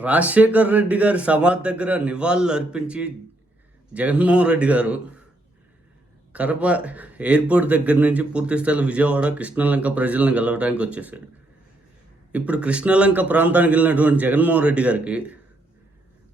రాజశేఖర్ రెడ్డి గారి సమాధి దగ్గర నివాళులు అర్పించి జగన్మోహన్ రెడ్డి గారు కడప ఎయిర్పోర్ట్ దగ్గర నుంచి పూర్తి స్థాయిలో విజయవాడ కృష్ణలంక ప్రజలను గెలవడానికి వచ్చేసాడు ఇప్పుడు కృష్ణలంక ప్రాంతానికి వెళ్ళినటువంటి జగన్మోహన్ రెడ్డి గారికి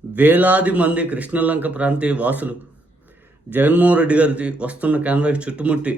వేలాది మంది కృష్ణలంక ప్రాంతీయ వాసులు జగన్మోహన్ రెడ్డి గారి వస్తున్న క్యాన్వాకి చుట్టుముట్టి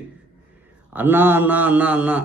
అన్నా అన్నా అన్నా అన్నా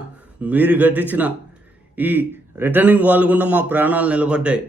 మీరు కట్టించిన ఈ రిటర్నింగ్ వాల్ గుండా మా ప్రాణాలు నిలబడ్డాయి.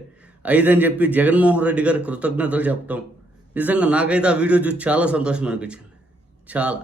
ఐదని చెప్పి జగన్మోహన్ రెడ్డి గారి కృతజ్ఞతలు చెప్పటం. నిజంగా నాకైతే ఆ వీడియో చూసి చాలా సంతోషం అనిపించింది. చాలా.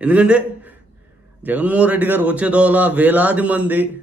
ఎందుకంటే జగన్మోహన్ రెడ్డి గారు వచ్చేదోలా వేలాది మంది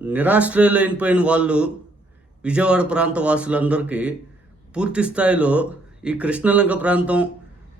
నిరాశ్రయులైపోయిన వాళ్ళు విజయవాడ ప్రాంత వాసులందరికీ పూర్తి స్థాయిలో ఈ కృష్ణలంక ప్రాంతం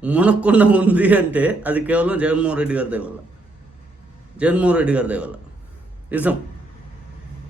మునక్కుండా ఉంది అంటే అది కేవలం జగన్మోహన్ రెడ్డి గారి దయ వల్ల జగన్మోహన్ రెడ్డి గారి దయ వల్ల నిజం.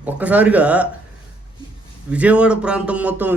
ఒక్కసారిగా విజయవాడ ప్రాంతం మొత్తం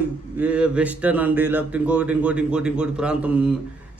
వెస్టర్న్ అండి లేకపోతే ఇంకొకటి ఇంకోటి ఇంకోటి ఇంకోటి ప్రాంతం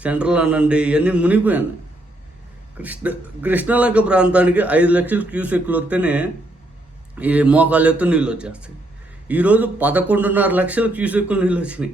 సెంట్రల్ అనండి ఇవన్నీ మునిగిపోయాను కృష్ణ కృష్ణలంక ప్రాంతానికి ఐదు లక్షల క్యూసెక్లు వస్తేనే ఈ మోకాలు ఎత్తు నీళ్ళు వచ్చేస్తాయి. ఈరోజు పదకొండున్నర లక్షల క్యూసెక్కులు నీళ్ళు వచ్చినాయి.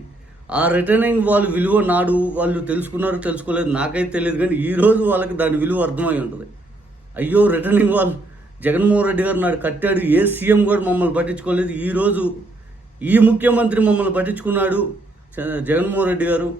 ఆ రిటర్నింగ్ వాళ్ళు విలువ నాడు వాళ్ళు తెలుసుకున్నారు తెలుసుకోలేదు నాకైతే తెలియదు కానీ ఈ రోజు వాళ్ళకి దాని విలువ అర్థమై ఉంటుంది. అయ్యో రిటర్నింగ్ వాళ్ళు జగన్మోహన్ రెడ్డి గారు నాడు కట్టాడు ఏ సీఎం కూడా మమ్మల్ని పట్టించుకోలేదు. ఈరోజు ఈ ముఖ్యమంత్రి మమ్మల్ని పట్టించుకున్నాడు జగన్మోహన్ రెడ్డి గారు.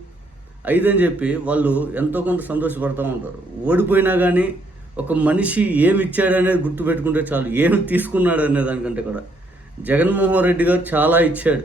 ఐదని చెప్పి వాళ్ళు ఎంతో కొంత సంతోషపడుతూ ఉంటారు. ఓడిపోయినా కానీ ఒక మనిషి ఏమి ఇచ్చాడు అనేది గుర్తుపెట్టుకుంటే చాలు. ఏమి తీసుకున్నాడు అనే దానికంటే కూడా. జగన్మోహన్ రెడ్డి గారు చాలా ఇచ్చాడు.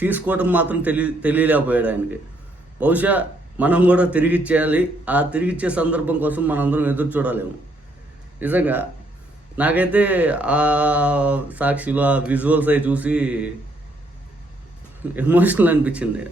తీసుకోవడం మాత్రం తెలియ తెలియలేకపోయాడు ఆయనకి. బహుశా మనం కూడా తిరిగి ఇచ్చేయాలి. ఆ తిరిగి ఇచ్చే సందర్భం కోసం మనందరం ఎదురు చూడాలేమో. నిజంగా నాకైతే ఆ సాక్షిలో ఆ విజువల్స్ అవి చూసి ఎమోషనల్ అనిపించింది.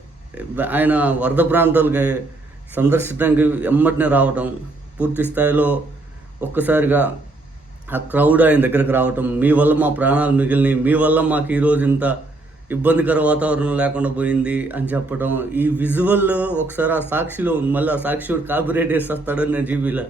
ఆయన వరద ప్రాంతాలకి సందర్శించడానికి ఎమ్మటినే రావటం పూర్తి స్థాయిలో ఒక్కసారిగా ఆ క్రౌడ్ ఆయన దగ్గరకు రావటం మీ వల్ల మా ప్రాణాలు మిగిలినాయి మీ వల్ల మాకు ఈరోజు ఇంత ఇబ్బందికర వాతావరణం లేకుండా పోయింది అని చెప్పడం ఈ విజువల్ ఒకసారి ఆ సాక్షిలో ఉంది. మళ్ళీ ఆ సాక్షి కాపీరేట్ వేసేస్తాడని నేను జీబీలో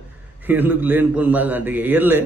ఎందుకు లేనిపోని మళ్ళీ అంటే ఎయర్లే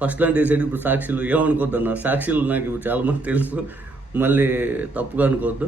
ఫస్ట్ లాంటి వేసేది ఇప్పుడు సాక్షులు ఏమనుకోద్దన్నారు సాక్షులు నాకు ఇప్పుడు చాలా మంది తెలుసు. మళ్ళీ తప్పుగా అనుకోవద్దు.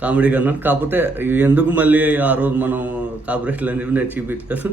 కామెడీగా అన్నాను కాకపోతే ఎందుకు మళ్ళీ ఆ రోజు మనం కాపరేట్లు అనేవి నేను చూపించలేదు.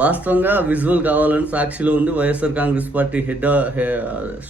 వాస్తవంగా విజువల్ కావాలని సాక్షిలో ఉంది. YSR Congress party head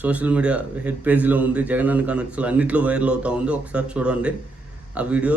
social media head పేజీలో ఉంది. జగన్ అన్న కనెక్ట్స్లో అన్నిట్లో వైరల్ అవుతా ఉంది. ఒకసారి చూడండి. ఆ వీడియో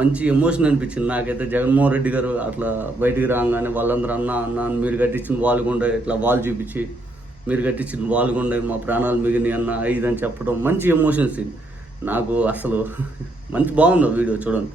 మంచి ఎమోషన్ అనిపించింది నాకైతే. జగన్మోహన్ రెడ్డి గారు అట్లా బయటికి రాగానే వాళ్ళందరూ అన్న అన్న అని మీరు కట్టించిన వాళ్ళు కూడా ఇట్లా వాళ్ళు చూపించి మీరు కట్టించిన వాళ్ళు మా ప్రాణాలు మిగిలిన అన్న ఇదని చెప్పడం మంచి ఎమోషన్స్ ఇది. నాకు అసలు మంచి బాగుంది వీడియో చూడండి